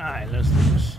Alright, let's do this.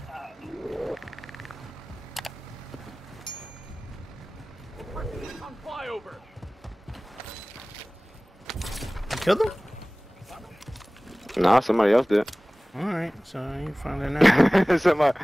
On flyover. You killed him? Nah, somebody else did. Alright, so you found it now. somebody,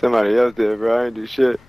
somebody else did, bro. I didn't do shit.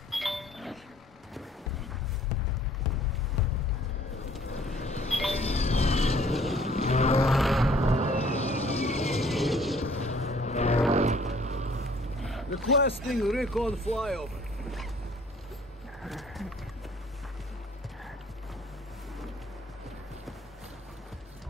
Requesting recon flyover.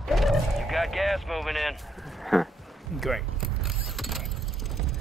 You got gas moving in. Great.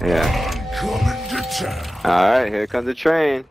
Yeah. Coming to town. All right, here comes the train.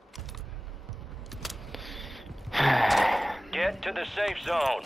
Get to the safe zone.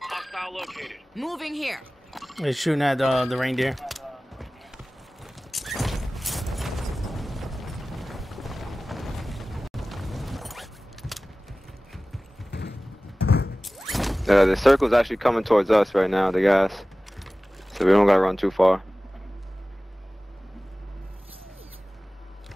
Hostile located. Moving here. They're shooting at uh, the reindeer. Uh, the circle's actually coming towards us right now, the guys. So we don't gotta run too far.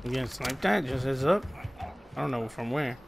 You getting sniped at? Just heads up. I don't know from where.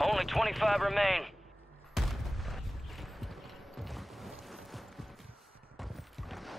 Only 25 remain.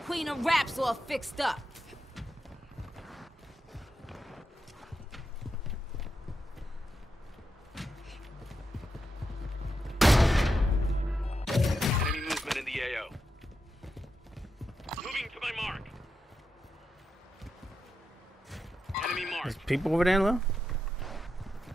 Queen of Raps all fixed up. Enemy movement in the AO. Moving to my mark. Enemy mark. There's people over there, Lil?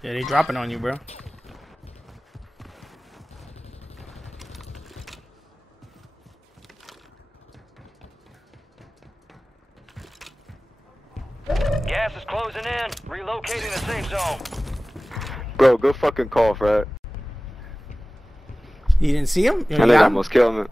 Yeah, they dropping on you, bro. Gas is closing in. Relocating the safe zone. Bro, good fucking call, Fred. You didn't see him? You I got think I almost killed him.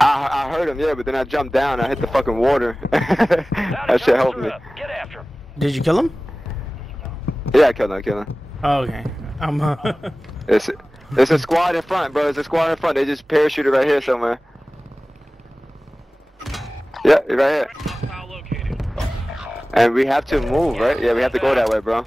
I, I heard him, yeah, but then I jumped down. I hit the fucking water. that shit helped me. Get after him. Did you kill him? Yeah, I killed him. I killed him. Oh, okay. I'm. Uh, It's it's a squad in front, bro. It's a squad in front. They just parachuted right here somewhere. Yeah, right here. And we have to move, right? Yeah, we have to go that way, bro.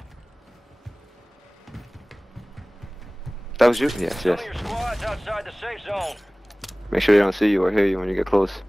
That was you? Yes, yes. of your squads outside the safe zone. Make sure they don't see you or hear you when you get close.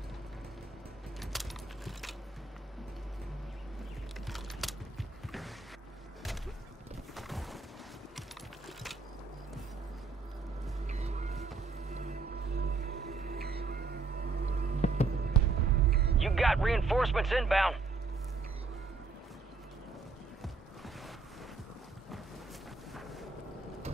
You got reinforcements inbound.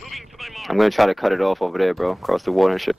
Moving to my mark. I'm gonna try to cut it off over there, bro. Across the water and shit.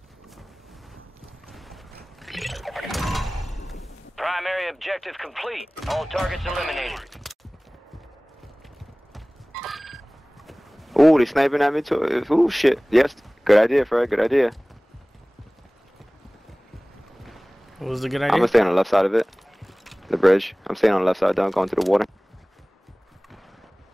Primary objective complete. All targets eliminated. Ooh, they sniping at me too. Ooh, shit. Yes. Good idea, Fred. Good idea. what was the good idea? I'm gonna stay on the left side of it. The bridge. I'm staying on the left side. Don't go into the water.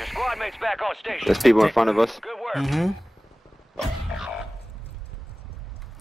Your squad mates back on station. There's people in front of us. Good work. Mm-hmm.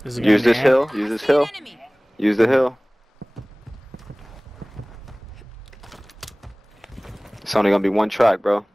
There's a guy Use this hill. Use this hill. Use the hill. It's only gonna be one track, bro.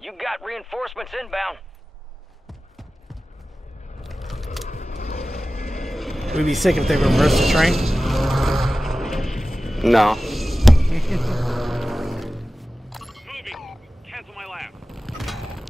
You got reinforcements inbound. We'd be sick if they reversed the train. No. Moving. Cancel my last.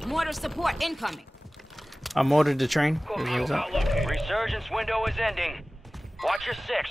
Mortar support incoming. I ordered the train. It was up. Resurgence window is ending. Watch your six.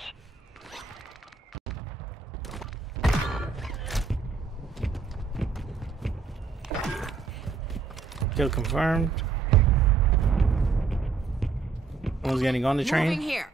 Kill confirmed. Someone's getting on the Moving train. here.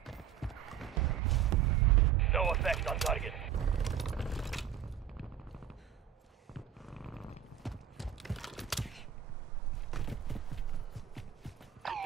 No effect on target.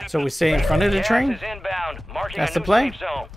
So we stay in front of the train? is inbound. Marking That's the new play? safe zone.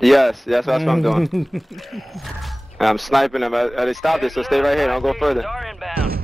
Yes, that's, that's what I'm doing. I'm sniping them. Uh, they stopped it, so stay right here. Don't go further. Are inbound.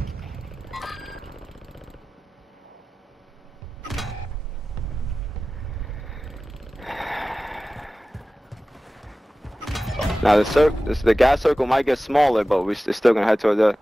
Now the cir- this, the gas circle might get smaller, but we're still gonna head towards that.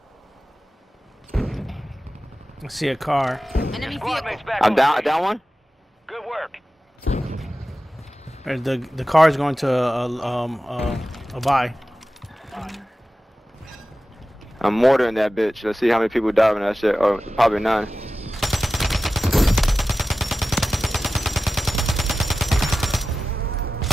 I see a car. Enemy vehicle. I'm down. station. Down one. Good work. The the car is going to a um a, a buy. I'm mortaring that bitch. Let's see how many people died in that shit. Or probably none.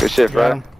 Good shit, Got bro.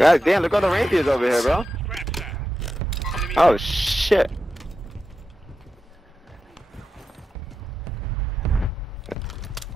Him. God damn, look all the reindeers over here, bro. Scratch that. Enemy Oh shit.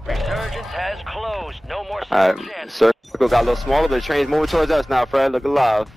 Resurgence has closed. No more Alright, second chances. circle got a little smaller, but the train's moving towards us now, Fred. Look alive.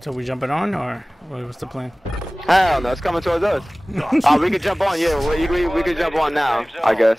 So we jumping on or what- what's the plan? Hell no, it's coming towards us. Oh, we can jump on, yeah. We, we, we can jump on now, I guess.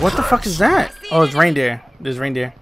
What the fuck is that? Oh, it's reindeer. There's reindeer.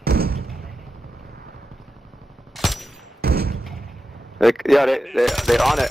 They, yeah, they, they, they on it.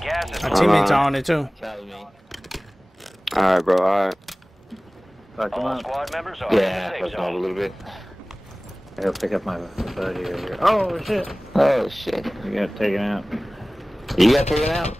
Gas is Our Uh, teammates are on it too. Alright, bro, alright. Fuck him All squad members are Yeah, in the fuck safe him up a little bit. I'll pick up my buddy over here. Oh shit! Oh shit. You got taken out. You got taken out?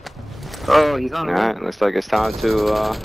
Oh, he's on it. Alright, looks like it's time to, uh,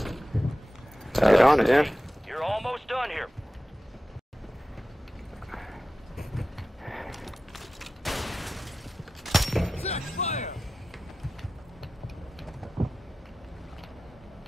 get on it, yeah. You're almost done here.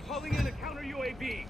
Calling in a counter UAV.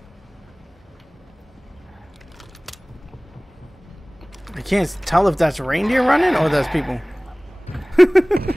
I can't tell if that's reindeer running or that's people.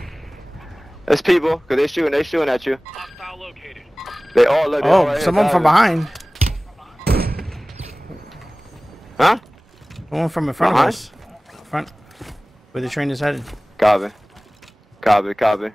It's people, cause they're shooting, they're shooting at you. They all look. they Oh, right here, someone from behind. Huh? Someone from in front Behind? of us. Front. Where the train is headed. Copy. Copy, copy.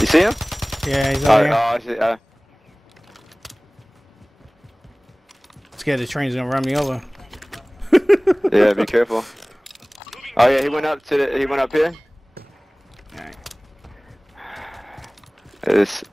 You see him? Yeah, he's Oh, out here. oh, uh, I see, uh, Scared the train's gonna run me over. yeah, be careful. Oh yeah, he went up to the. He went up here. Alright. It's.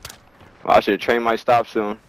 Well, actually, the train might stop soon.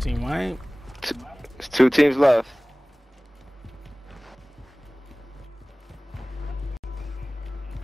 Team white. It's two teams left.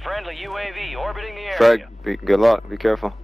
Friendly UAV orbiting the area. Fred, be, good luck. Be careful.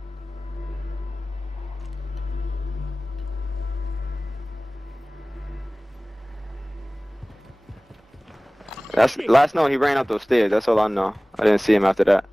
That's last known he ran up those stairs. That's all I know. I didn't see him after that.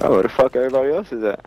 Oh, where the fuck everybody else is at?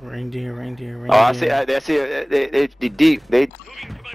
Reindeer, reindeer, reindeer. Oh, I see. I, I see. uh, They, they, they deep. They Moving to my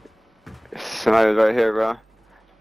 mark. somebody's right here, bro.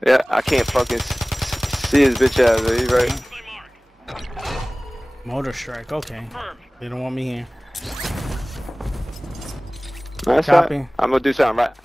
Yeah, I can't fucking see his bitch ass. He's right. To my mark. Mortar strike. Okay. They don't want me here. That's Copy. right. I'm gonna do something right.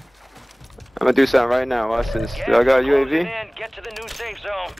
I'm gonna do something right now. Watch this. Gas Do I got a is closing UAV? in. Get to the new safe zone.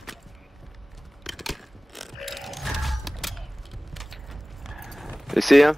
You see him?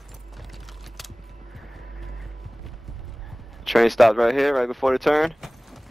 Train stopped right here, right before the turn.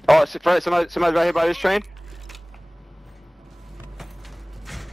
Oh, it's Fred, somebody, somebody's right here by this train.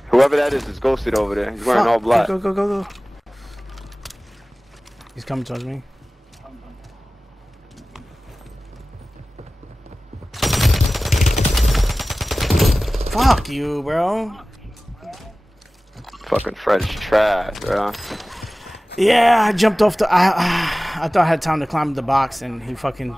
Whoever that is is ghosted over there. He's wearing Fuck. all black. Go, go, go, go, go. He's coming towards me. Fuck you, bro. Fucking Fred's trash, bro. Yeah, I jumped off the. I, I thought I had time to climb the box, and he fucking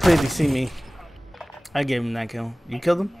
clearly see me. I gave him that kill. You killed him?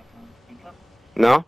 No?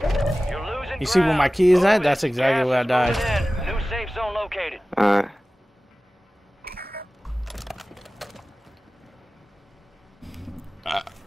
You're losing You see where my key is at? That's exactly where I died. closing in. New safe zone located. Alright.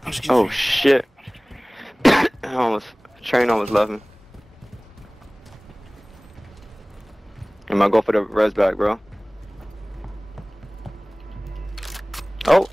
Excuse Oh me. shit. I almost train almost left me. I'm gonna go for the res back, bro. Oh,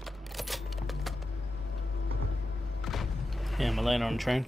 Yeah, I'm laying on the train.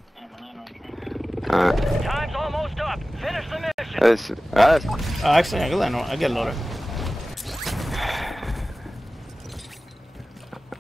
alright. Time's almost up. Finish the mission. That's, that's, Oh, actually, I can land on. I get loaded.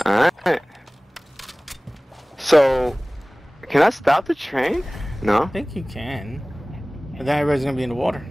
alright. So, can I stop the train? No. I think you can. But then everybody's gonna be in the water.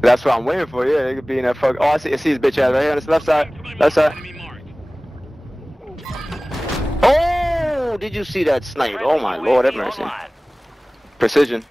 That's what I'm waiting for. Yeah, they could be in that fuck. Oh, I see, I see his bitch ass right here on this left side. Left side. Oh, did you see that snipe? Oh my lord, have mercy. Precision.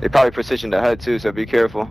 They probably precisioned the HUD too, so be careful.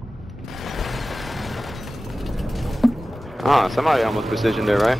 Ah, somebody almost precisioned there, right?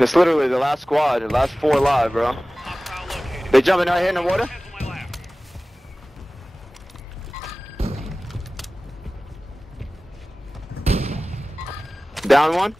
It's literally the last squad, the last four alive, bro. They jumping out here in the water? Cancel my left. Down one?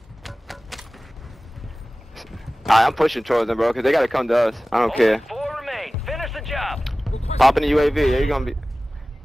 Alright, I'm pushing towards them, bro, because they gotta come to us. I don't Only care. Four remain. Finish the job. Pop in the UAV, they're gonna be.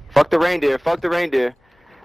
Fuck the reindeer, fuck the reindeer.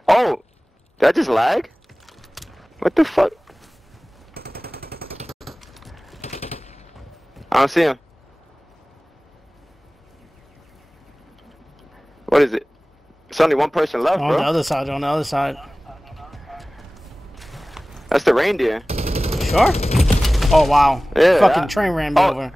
Oh, did I just lag? What the fuck? I don't see him. What is it? It's only one person left, On the other side. On the other side. That's the reindeer. Sure. Oh wow. Yeah, Fucking I- train ran me oh. over.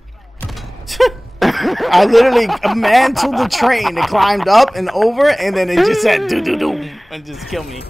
I literally mantled the train. It climbed up and over, and then it just said do do do and just killed me.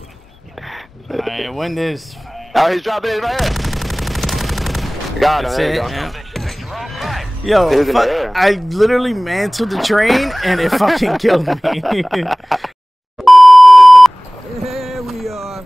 Alright, win this. Oh, he's dropping it right here. Got him. That's it. Yo, was fuck. I literally mantled the train, and it fucking killed me. Here we are.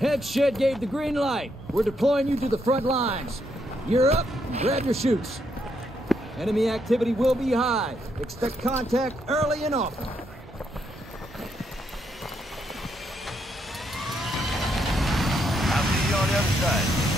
Head shed gave the green light. We're deploying you to the front lines. You're up. Grab your chutes. Enemy activity will be high. Expect contact early and often. I'll see you on the other side.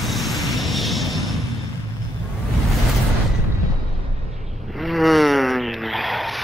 Hmm.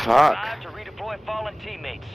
Fuck. Five to redeploy fallen teammates.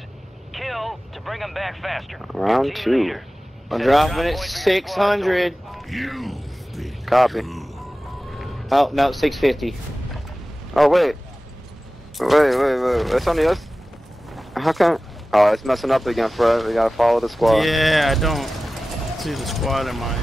Kill to bring them back faster. Round Team two. leader. I'm dropping drop it point for 600. Copy. Oh, no, 650. Oh wait. Wait, wait, wait. That's only us. How come? Oh, it's messing up again, Fred. We gotta follow the squad. yeah, I don't see the squad in my.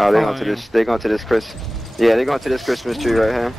Oh, they Oh, going to yeah. this. They going to this Chris. Yeah, they're going to this Christmas tree right here.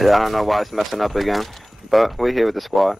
Yeah, I don't know why it's messing up again, but we're here with the squad.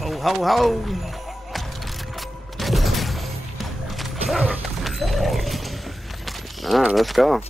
Ho ho ho! Alright, let's go.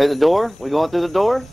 Hit the door? We going through the door?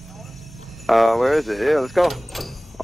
Uh, where is it? Yeah, let's go.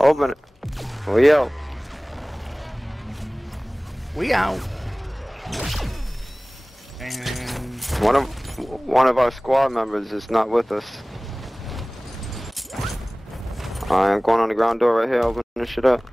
Open it. We out. We out. And One of one of our squad members is not with us. I'm going on the ground door right here. Open this shit up.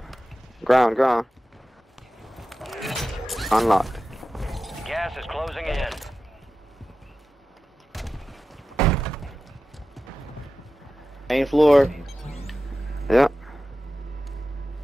Ground, ground. Unlocked. Gas is closing in. Main floor. Yeah.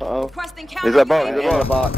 Uh-oh. Requesting counter. Is that boat? Is In that box.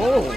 oh,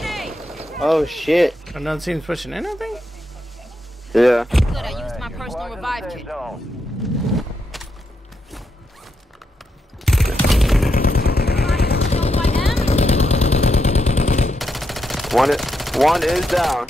Oh, shit. another team's pushing in. I think. Yeah. Good, I used my personal Squad in the revive kit. zone. Killed by M. One one is down.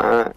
Alright.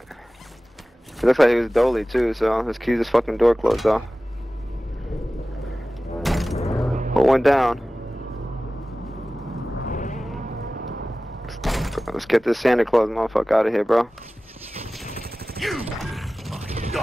It looks like he was dolly too, so let's keep this fucking door closed though. Put one down. Let's get this Santa Claus motherfucker out of here, bro.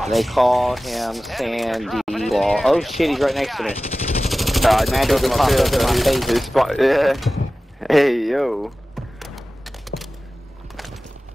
They call him Sandy Wall. Oh shit, he's right next to me. I just him up in my face. spot- yeah. Hey, yo.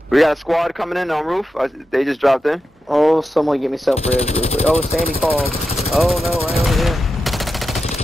We got a squad coming in on roof. I, they just dropped in. Oh, someone get me self res real quick. Oh, Sandy called. Oh no, right over here.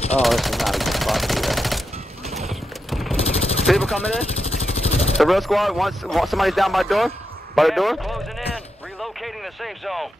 Oh, this is not a good spot to be. People coming in. The real squad wants, wants somebody down by the door. By the door. Closing in. Relocating the safe zone.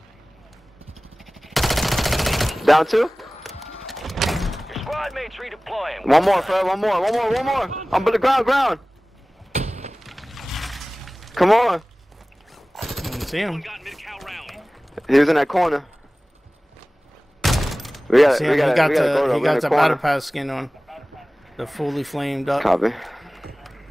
Down two. Your squad mates redeploying. One more, Fred. One more. One more. One more. I'm on the ground. Ground. Come on. I don't see him. He was in that corner. We got. See We got. he got we got the he got the the battle pass skin on. The fully flamed up. Copy.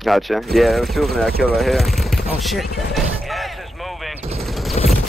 Gotcha. Yeah, there was two of them that I killed right here. Oh shit! Gas is moving.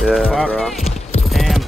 Yeah, Fuck. bro. Damn.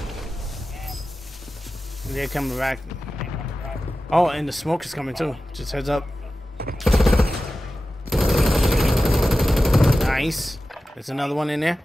They're coming back. Oh, and the smoke is coming too. Just heads up. Nice. There's another one in there.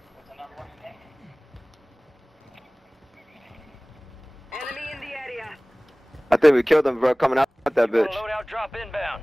I think we killed him, bro. Coming out that bitch. loadout drop inbound.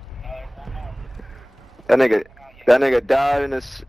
That nigga. That nigga died in this.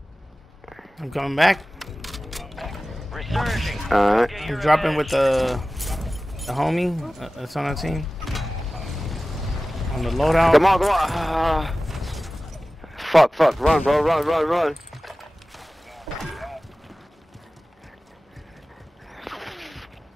I'm coming back. Resurging. Alright. Get I'm dropping with the the homie uh, that's on our team. On the loadout. Come on, come on. Ah. Fuck, fuck. Run, bro. Run, run, run.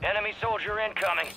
Enemy soldier incoming.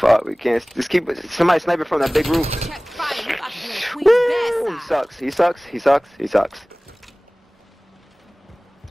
Fuck, we can't. Just keep. Somebody sniping from that big roof. Check fire. You about to be on Queen's Woo! He sucks. He sucks. He sucks. He sucks.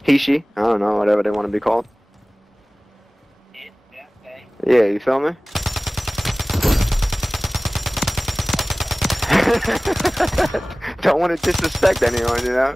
He, she. I don't know. Whatever they want to be called. Yeah, you feel me? Don't want to disrespect anyone, you know?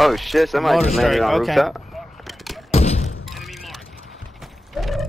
Oh shit, somebody just landed on okay. rooftop. Enemy.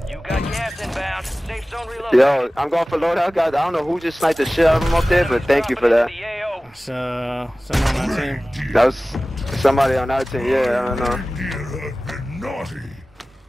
You got gas inbound. Safe zone reloaded. Yo, I'm going for loadout, guys. I don't know who just sniped the shit out of him up there, but thank you for that. It's uh someone on our team. That was somebody on our team. Yeah, I don't know. Here have been naughty.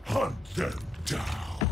Hunt them down.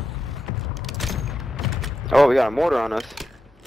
Oh, we got a mortar on us.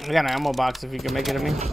We got an ammo box if you can make it to me. Moving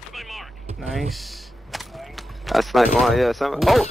to my mark. Nice. I sniped one. Yeah, some. Oh,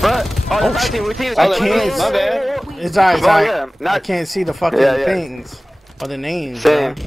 But, Oh, that's our team. We team. Oh, I can't- me. My bad. It's alright, it's Oh, alright. yeah, I can't see the fucking Yeah, yeah. things. Or the names. Same. bro.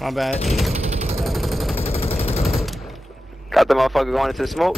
My bad. Got the motherfucker going into the smoke.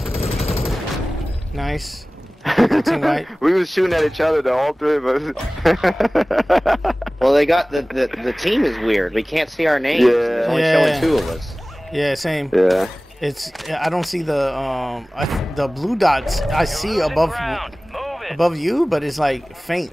Nice. team we was shooting at each other, though, all three of us. Well, they got the, the the team is weird. We can't see our names. Yeah. It's only Yeah. showing two of us. Yeah, same. yeah. It's I don't see the um I, the blue dots I see above Ground. Move it. above you, but it's like faint.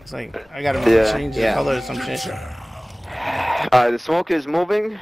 It's like I gotta Yeah. change the Yeah. color or some shit. Alright, the smoke is moving.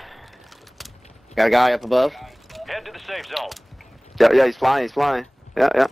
Got a guy up above. Head to the safe zone. Yeah, yeah, he's flying. He's flying. Yeah, yeah.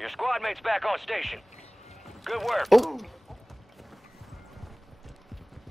Your squad mates back on station. Good work. Oh,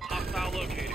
Hostile located.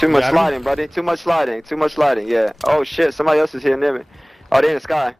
Too much Got him? sliding, buddy. Too much sliding. Too much sliding. Yeah. Oh shit, somebody else is here near me. Oh, they in the sky.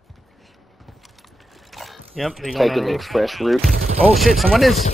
Yep, they going on taking the the roof. express route. Oh shit, someone is.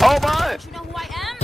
Oh my! You know who I am?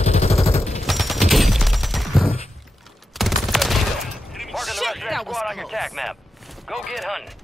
Marking the Shit, that that was on your close. tac map. Go get hunting.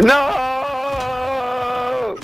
No!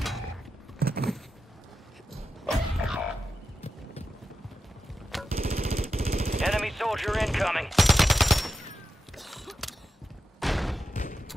Enemy soldier incoming.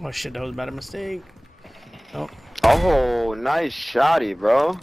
Oh shit, that was about a bad mistake. Oh, Oh, nice shotty, bro.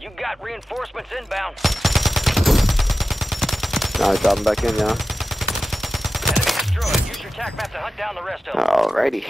You got reinforcements inbound. Now Alright, drop him back in, yeah. Enemy destroyed. Use your tac map to hunt down the rest of them. Alrighty.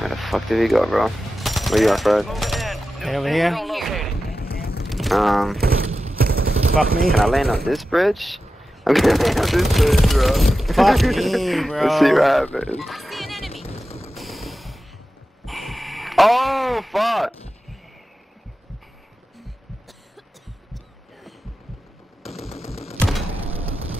Where the fuck did he go, bro? Where you at, Fred? Moving in. Hey, over here. Um, Fuck me. can I land on this bridge? I'm gonna land on this bridge, bro. Fuck me, bro. Let's see what happens. See an enemy. Oh, fuck.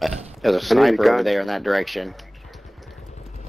There's a I need a sniper over there in that direction.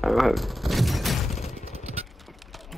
Oh,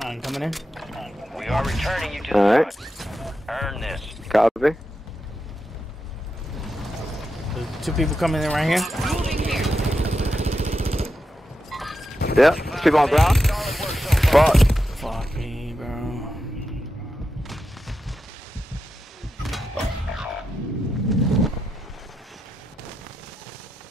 I'm coming in. We are returning you to the Alright. front. Earn this. copy. Two people coming in right here. Moving here. Yep. There's people on ground. Solid work. Fuck. Fuck me, bro.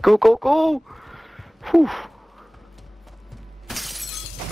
Go, go, go. Whew.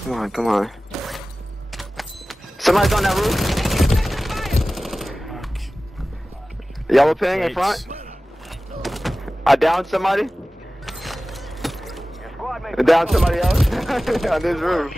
Come on, come on. Somebody's on that roof. Fuck. Yellow ping in front. I downed somebody. Your I downed somebody else on this roof.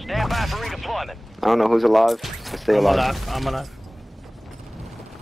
stand by for redeployment. I don't know who's alive. Let's stay I'm alive. alive. I'm alive.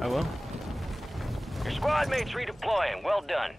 I will. Your squad mates redeploying. Well done.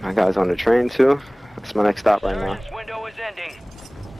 My guy's on the train too. That's my next stop right now. Surgeon's window is ending.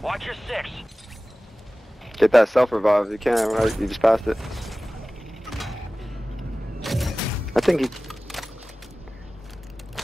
Watch your six. Get that self revive if you can, right? You just passed it. I think he.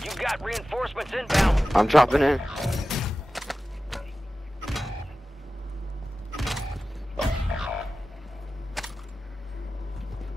You've got reinforcements inbound. I'm dropping in.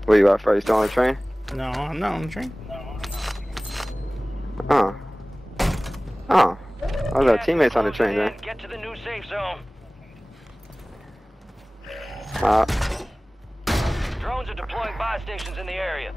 Where you at, Fred? You still on the train? No, I'm not on the train. Oh. Oh. I was our teammates on the train Closing then. Get to the new safe zone. Uh, Drones are deploying buy stations in the area.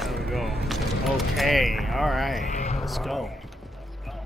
There we go. Okay. All right. Let's go.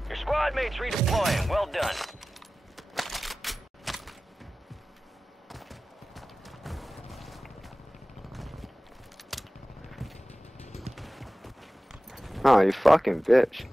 Your squad mates redeploying. Well done. oh, you fucking bitch.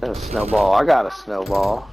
There's a snowball. I got a snowball.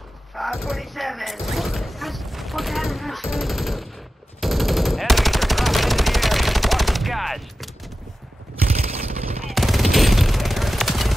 Enemies are dropping into the area. Watch the skies.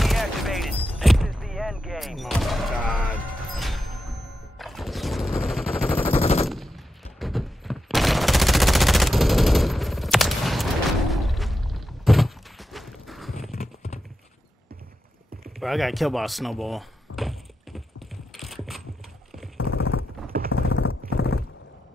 Deactivated. This end game. Oh God. Bro, I got killed by a snowball.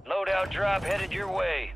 Loadout drop headed your way.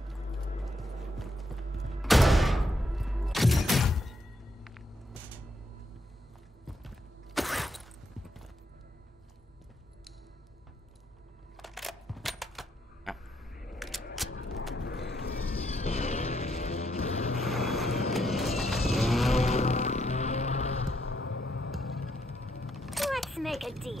Make a deal.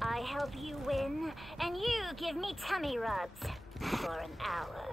I help you win, and you give me tummy rubs for an hour.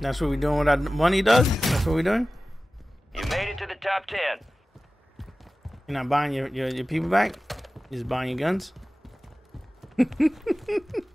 That's what we doing with our money, Doug? That's what we doing? You made it to the top 10. You're not buying your, your, your people back? You're just buying your guns?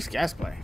Nice gas play.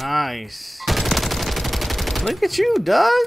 Nice. Look at you, Doug.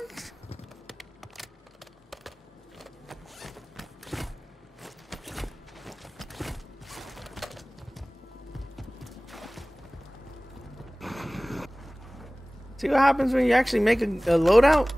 See what happens when you actually make a, a loadout?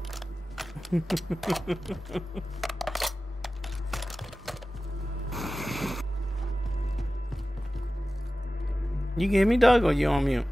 you can hear me, Doug, or you on mute?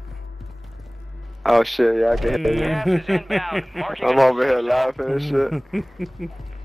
Oh shit, yeah, I can hear you. Gas is inbound. Marking I'm over here laughing and shit.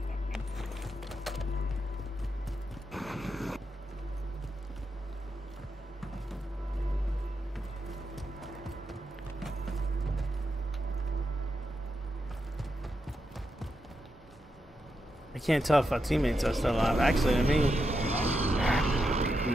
can't tell if our teammates are still alive. Actually, I mean,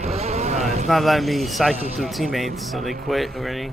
no, it's not letting me cycle through teammates, so they quit already.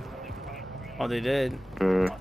Oh, they did. Mm.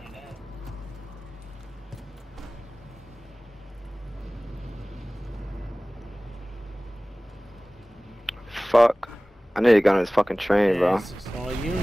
Fuck. I need to get on this fucking train, bro. All you.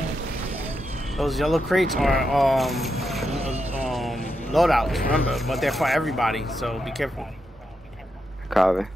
Those yellow crates are um um loadouts, remember, but they're for everybody, so be careful. Copy.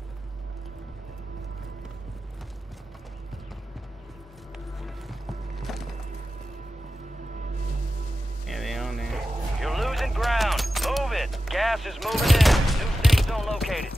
Yeah, they on there. You're losing ground. Move it. Gas is moving in. New safe zone located.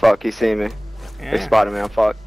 Fuck, he seen me. They spotted me, I'm fucked.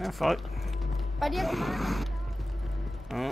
yeah fuck. Oh,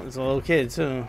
it's a little kid too.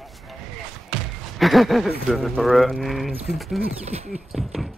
For real.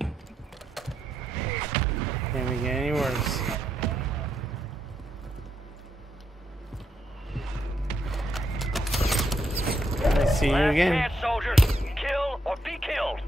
Can't make it any worse. I see you again. chance, soldiers. Kill or be killed.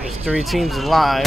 There's three teams alive.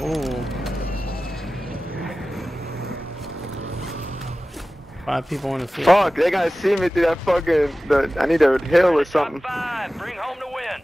Ooh. Five people on the field. Fuck, they gotta see me through that fucking. The, I need a hill or something. Five. Bring home the win.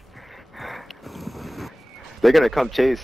They're gonna come chase.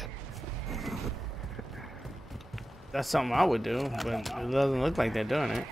That's something I would do, but it doesn't look like they're doing it.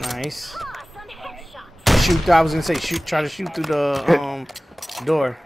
Nice. Shoot, I was gonna say shoot, try to shoot through the um door.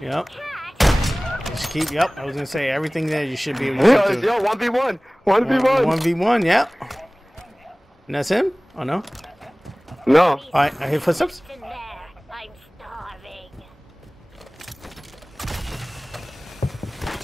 Yep. Keep. Yep. I was gonna say everything there. You should be able to through. yo, 1v1. 1v1. One v one. Yep. And that's him. Oh no. No. All right. I hear footsteps. In there. I'm starving.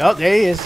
Oh, there he is.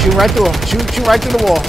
Shoot right through him. Shoot, shoot right through the wall.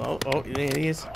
Oh, oh, there he is.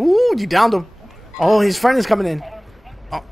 Ooh, you downed him. Oh, his friend is coming in. Oh.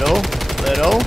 Little, little.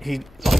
He, oh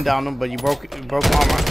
didn't down him, but you broke, you broke armor.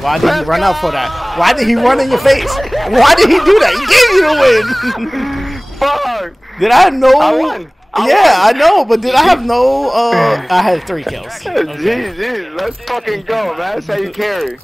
Why did he run out for that? Why did he run in your face? Why did he do that? He gave you the win. Fuck. did I have no? I won. I yeah, I know, but did I have no? Uh, I had three kills. Okay. Jeez, jeez, let's fucking go, man. That's how you carry.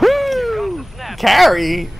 Woo! Carry.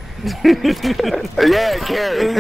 Yeah, carry.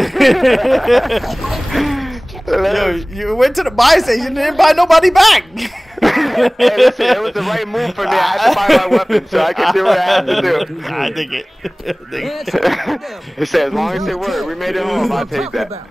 Yo, you went to the buy station and didn't buy nobody back. hey, listen, it was the right move for me. I had to buy my weapon so I could do what I had to do. I dig it. Dig it. what the devil. He said, as long as it worked, we made it home. I'll What I'm take talking that. about.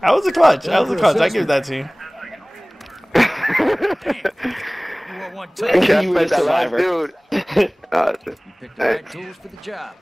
That was a clutch. That was a clutch. I give that to you. You want one touch? Yeah, You were the that last survivor. dude. Uh, Pick the right tools for the job.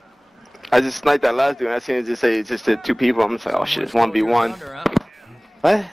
I just sniped that last dude and I seen it just say it's just the two people. I'm just like, oh shit, it's 1v1. Under, huh? What?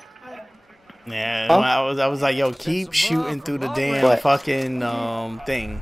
Yeah, Huh? I was I was like, yo, keep shooting through the damn What? fucking um thing.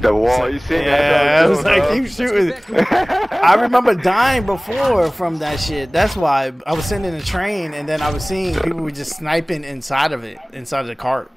The wall, you see me? Yeah, I was like, keep shooting. I remember dying before from that shit. That's why I was sitting in a train and then I was seeing people were just sniping inside of it, inside of the cart.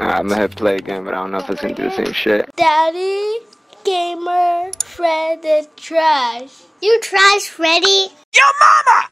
I'm gonna have to play again, but I don't know if it's gonna do the same shit. Daddy, gamer, Fred, and trash. You trash, Freddy? Your mama!